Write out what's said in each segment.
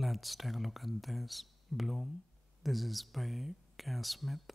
let's take a look at this bloom. This is by Cass Smith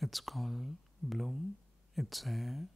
it's called bloom. It's a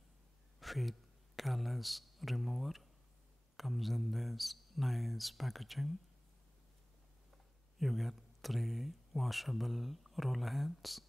feet callus remover. Comes in this nice packaging. You get three washable roller heads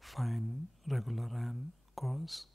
fine regular and coarse.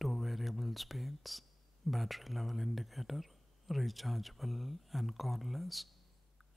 Two variable speeds battery level indicator rechargeable and cordless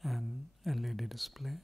and LED display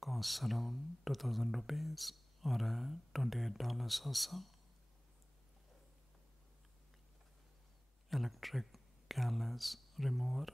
costs around 2000 rupees or a $28 or so. Electric callus remover.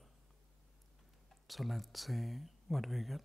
So let's see what we get.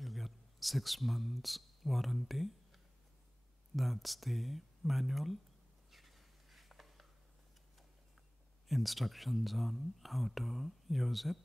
You get 6 months warranty. That's the manual instructions on how to use it.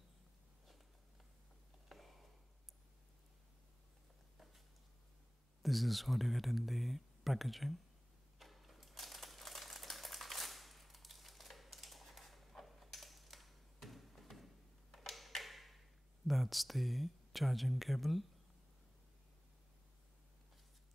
This is what you get in the packaging. That's the charging cable.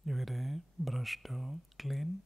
You get a brush to clean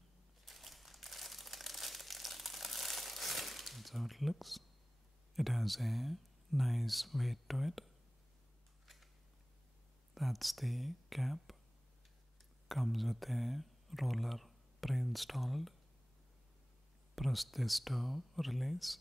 how it looks. It has a nice weight to it. That's the cap. Comes with a roller pre-installed. Press this to release.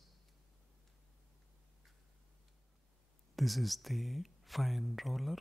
This is the fine roller.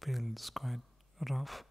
Feels quite rough.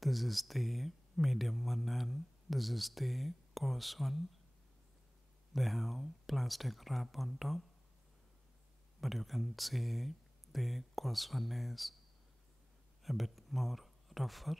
This is the medium one and this is the coarse one they have plastic wrap on top but you can see the coarse one is a bit more rougher.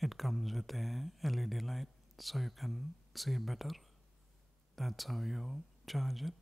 It comes with a LED light so you can see better. That's how you charge it.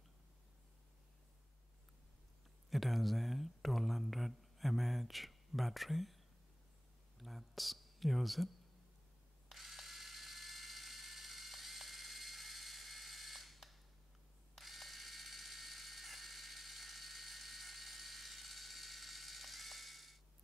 It has a 1200 mAh battery. Let's use it.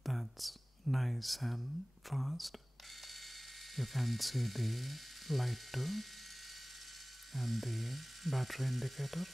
That's nice and fast. You can see the light too and the battery indicator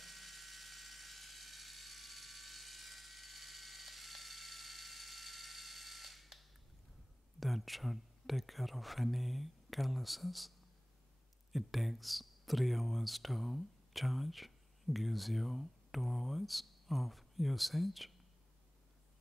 that should take care of any calluses. It takes 3 hours to charge gives you 2 hours of usage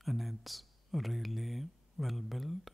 and it's really well built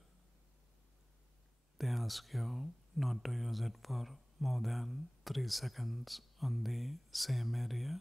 they ask you not to use it for more than 3 seconds on the same area.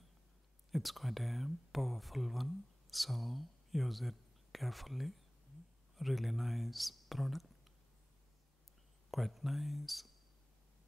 It's quite a powerful one so use it carefully really nice product. Quite nice.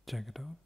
Check it out